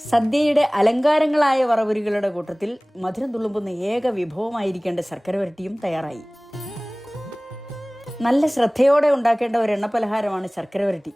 സദ്യയുടെ അലങ്കാരങ്ങളായ വറവുരികളുടെ കൂട്ടത്തിൽ മധുരം തുളുമ്പുന്ന ഏക വിഭവമായിരിക്കേണ്ട ശർക്കര വരട്ടിയും തയ്യാറായി. നല്ല ശ്രദ്ധയോടെ ഉണ്ടാക്കേണ്ട ഒരു എണ്ണപ്പലഹാരമാണ് ശർക്കര വരട്ടി.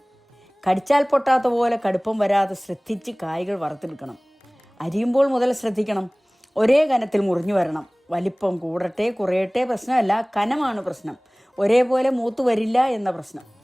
കടിച്ചാൽ പൊട്ടാത്ത പോലെ കടുപ്പം വരാതെ ശ്രദ്ധിച്ച് കായ്കൾ വറുത്തെടുക്കണം. അരിയുമ്പോൾ മുതൽ ശ്രദ്ധിക്കണം. ഒരേ കനത്തിൽ മുറിഞ്ഞു വരണം. വലിപ്പം കൂടട്ടെ കുറയട്ടെ പ്രശ്നമല്ല. കനമാണ് പ്രശ്നം. ഒരേപോലെ മൂത്തു വരില്ല എന്ന പ്രശ്നം.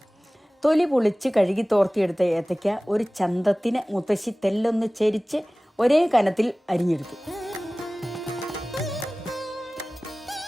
തൊലി പൊളിച്ച് കഴുകി തോർത്തിയെടുത്ത ഏത്തയ്ക്ക ഒരു ചന്തത്തിന് മുത്തശ്ശി തെല്ലൊന്ന് ചെരിച്ച് ഒരേ കനത്തിൽ അരിഞ്ഞെടുത്തു.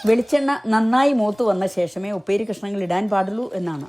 വെളിച്ചെണ്ണ നന്നായി മൂത്തു വന്ന ശേഷമേ ഉപ്പേരി കഷ്ണങ്ങൾ ഇടാൻ പാടുള്ളൂ എന്നാണ്.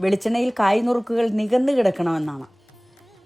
വെളിച്ചെണ്ണയിൽ കായ് നുറുക്കുകൾ നികന്നു കിടക്കണമെന്നാണ്.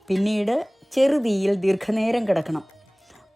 പിന്നീട് ചെറുതീയിൽ ദീർഘനേരം കിടക്കണം.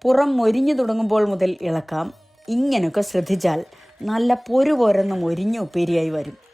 പുറം മൊരിഞ്ഞു തുടങ്ങുമ്പോൾ മുതൽ ഇളക്കാം. ഇങ്ങനെയൊക്കെ ശ്രദ്ധിച്ചാൽ നല്ല പൊരു പോരെന്ന് മൊരിഞ്ഞ ഉപ്പേരിയായി വരും.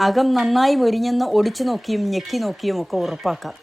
അകം നന്നായി മൊരിഞ്ഞെന്ന് ഒടിച്ചു നോക്കിയും ഞെക്കി നോക്കിയും ഒക്കെ ഉറപ്പാക്കാം.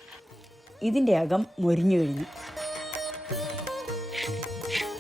ഇതിന്റെ അകം മൊരിഞ്ഞു കഴിഞ്ഞു.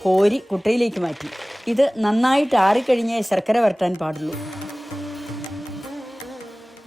കോരി കുട്ടയിലേക്ക് മാറ്റി. ഇത് നന്നായിട്ട് ആറിക്കഴിഞ്ഞേ ശർക്കര വരട്ടാൻ പാടുള്ളൂ.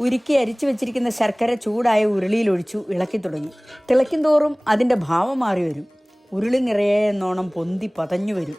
ഉരുക്കി അരിച്ചു വെച്ചിരിക്കുന്ന ശർക്കര ചൂടായ ഉരുളിയിൽ ഒഴിച്ചു ഇളക്കി തുടങ്ങി. തിളയ്ക്കും തോറും അതിന്റെ ഭാവം മാറി വരും. ഉരുളി നിറയെ എന്നോണം പൊന്തി പതഞ്ഞു വരും.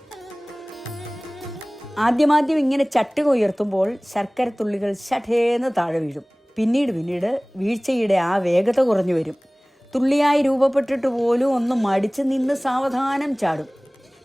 ആദ്യമാദ്യം ഇങ്ങനെ ചട്ടുക ഉയർത്തുമ്പോൾ ശർക്കര തുള്ളികൾ ശഠേന്ന് താഴെ വീഴും. പിന്നീട് പിന്നീട് വീഴ്ചയുടെ ആ വേഗത കുറഞ്ഞു വരും. തുള്ളിയായി രൂപപ്പെട്ടിട്ട് പോലും ഒന്ന് മടിച്ച് നിന്ന് സാവധാനം ചാടും.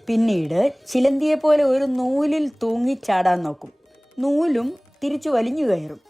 പിന്നീട് ചിലന്തിയെപ്പോലെ ഒരു നൂലിൽ തൂങ്ങി ചാടാൻ നോക്കും. നൂലും തിരിച്ചു വലിഞ്ഞു കയറും.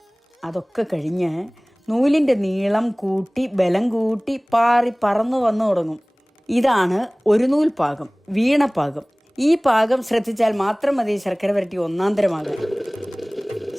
അതൊക്കെ കഴിഞ്ഞ് നൂലിന്റെ നീളം കൂട്ടി ബലം കൂട്ടി പാറി പറന്നു വന്നു തുടങ്ങും. ഇതാണ് ഒരു നൂൽ പാകം വീണപാകം ഈ പാകം ശ്രദ്ധിച്ചാൽ മാത്രം മതി ശർക്കര വരട്ടി ഒന്നാം തരമാകും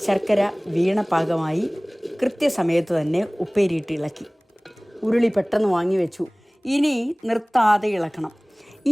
ശർക്കര വീണ പാകമായി കൃത്യസമയത്ത് തന്നെ ഉപ്പേരിയിട്ട് ഇളക്കി. ഉരുളി പെട്ടെന്ന് വാങ്ങി വെച്ചു. ഇനി നിർത്താതെ ഇളക്കണം.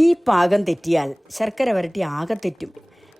ഈ പാകം തെറ്റിയാൽ ശർക്കര വരട്ടി ആകെ തെറ്റും.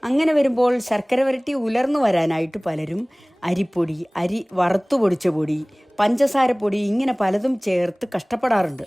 അങ്ങനെ വരുമ്പോൾ ശർക്കര വരട്ടി ഉലർന്നു വരാനായിട്ട് പലരും അരിപ്പൊടി അരി വറുത്തു പൊടിച്ച പൊടി പഞ്ചസാര പൊടി ഇങ്ങനെ പലതും ചേർത്ത് കഷ്ടപ്പെടാറുണ്ട്.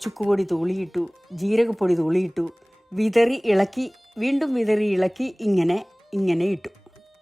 ചുക്കുപൊടി തൂളിയിട്ടു ജീരകപ്പൊടി തൂളിയിട്ടു വിതറി ഇളക്കി വീണ്ടും വിതറി ഇളക്കി ഇങ്ങനെ ഇങ്ങനെ ഇട്ടു.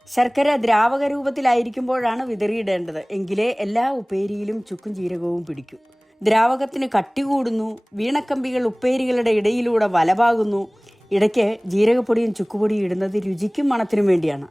ശർക്കര ദ്രാവക രൂപത്തിലായിരിക്കുമ്പോഴാണ് വിതറിയിടേണ്ടത്. എങ്കിലേ എല്ലാ ഉപ്പേരിയിലും ചുക്കും ജീരകവും പിടിക്കൂ. ദ്രാവകത്തിന് കട്ടി കൂടുന്നു വീണക്കമ്പികൾ ഉപ്പേരികളുടെ ഇടയിലൂടെ വലവാകുന്നു ഇടയ്ക്ക് ജീരകപ്പൊടിയും ചുക്കുപൊടിയും ഇടുന്നത് രുചിക്കും മണത്തിനും വേണ്ടിയാണ്.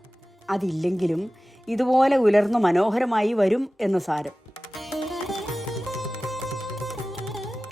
അതില്ലെങ്കിലും ഇതുപോലെ ഉലർന്നു മനോഹരമായി വരും എന്ന് സാരം.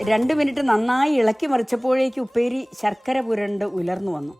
രണ്ട് മിനിറ്റ് നന്നായി ഇളക്കി മറിച്ചപ്പോഴേക്ക് ഉപ്പേരി ശർക്കര പുരണ്ട് ഉലർന്നു വന്നു.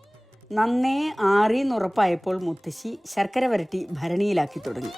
നന്നേ ആറിന്നുറപ്പായപ്പോൾ മുത്തശ്ശി ശർക്കര വരട്ടി ഭരണിയിലാക്കി തുടങ്ങി.